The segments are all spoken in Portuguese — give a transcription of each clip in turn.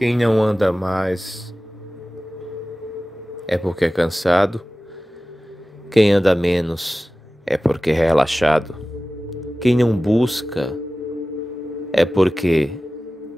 Quem não anda mais é porque é cansado. Quem anda menos é porque é relaxado. Quem não busca é porque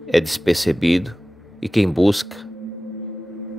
é despercebido. E quem busca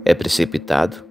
é precipitado.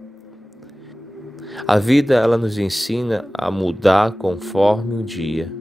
A vida ela nos ensina a mudar conforme o dia.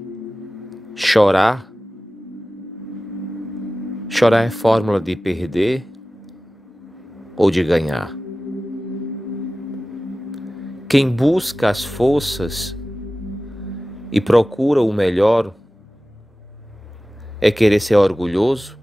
Chorar. Chorar é fórmula de perder ou de ganhar. Quem busca as forças e procura o melhor é querer ser orgulhoso,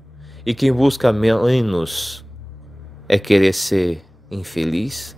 e quem busca menos é querer ser infeliz.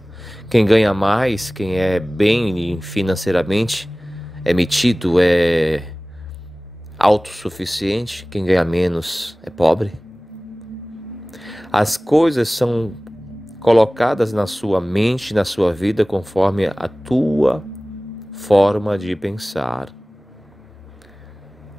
Quem ganha mais, quem é bem financeiramente, é metido, é autossuficiente, quem ganha menos é pobre. As coisas são colocadas na sua mente, na sua vida, conforme a tua forma de pensar.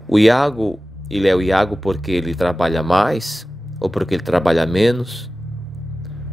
O Iago, ele é o Iago porque ele trabalha mais ou porque ele trabalha menos?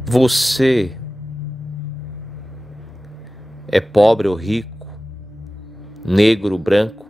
Você é pobre ou rico, negro, branco,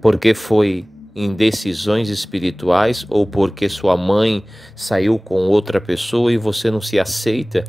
porque foi em decisões espirituais ou porque sua mãe saiu com outra pessoa e você não se aceita?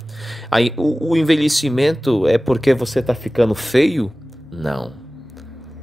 Aí, o, o envelhecimento é porque você está ficando feio? Não.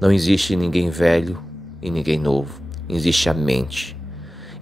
Não existe ninguém velho e ninguém novo. Existe a mente.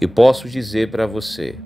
E posso dizer para você,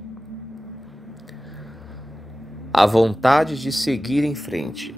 a vontade de seguir em frente.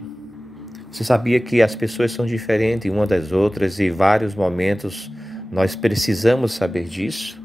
Você sabia que as pessoas são diferentes uma das outras e vários momentos nós precisamos saber disso.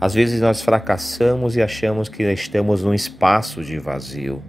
Às vezes nós fracassamos e achamos que estamos num espaço de vazio.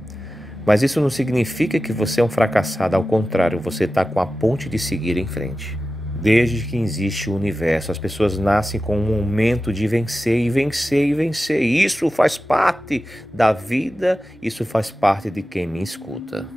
Mas isso não significa que você é um fracassado, ao contrário, você está com a ponte de seguir em frente. Desde que existe o universo, as pessoas nascem com um momento de vencer e vencer e vencer. Isso faz parte da vida, isso faz parte de quem me escuta.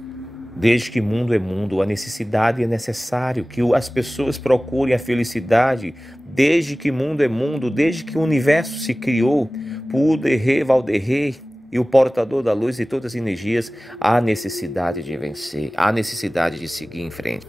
Desde que mundo é mundo, a necessidade é necessário que as pessoas procurem a felicidade. Desde que mundo é mundo, desde que o universo se criou, Puderre, Valderre e o portador da luz e todas as energias, há necessidade de vencer, há necessidade de seguir em frente.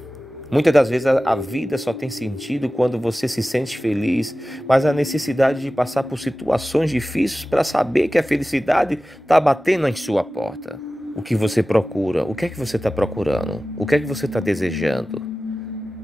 Muitas das vezes a, vida só tem sentido quando você se sente feliz, mas a necessidade de passar por situações difíceis para saber que a felicidade está batendo em sua porta o que você procura, o que é que você está procurando, o que é que você está desejando.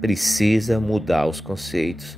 Precisa mudar os conceitos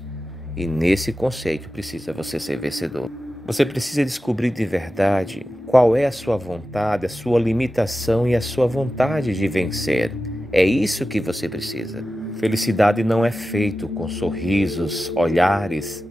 e nesse conceito precisa você ser vencedor. Você precisa descobrir de verdade qual é a sua vontade, a sua limitação e a sua vontade de vencer. É isso que você precisa. Felicidade não é feito com sorrisos, olhares,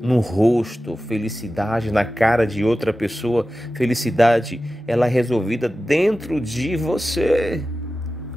no rosto, felicidade na cara de outra pessoa, felicidade ela é resolvida dentro de você.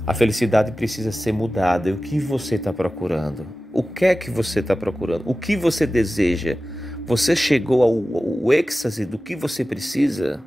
A felicidade precisa ser mudada. E o que você está procurando? O que é que você está procurando? O que você deseja? Você chegou ao, ao êxtase do que você precisa?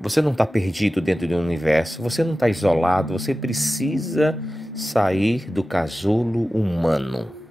Você não está perdido dentro do universo, você não está isolado, você precisa sair do casulo humano.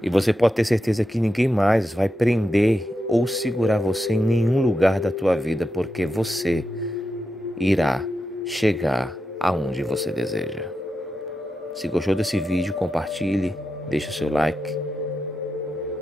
E você pode ter certeza que ninguém mais vai prender ou segurar você em nenhum lugar da tua vida, porque você irá chegar aonde você deseja. Se gostou desse vídeo, compartilhe, deixe seu like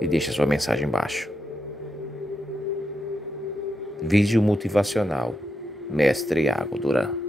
e deixe sua mensagem embaixo. Vídeo motivacional, Mestre Iago Duran.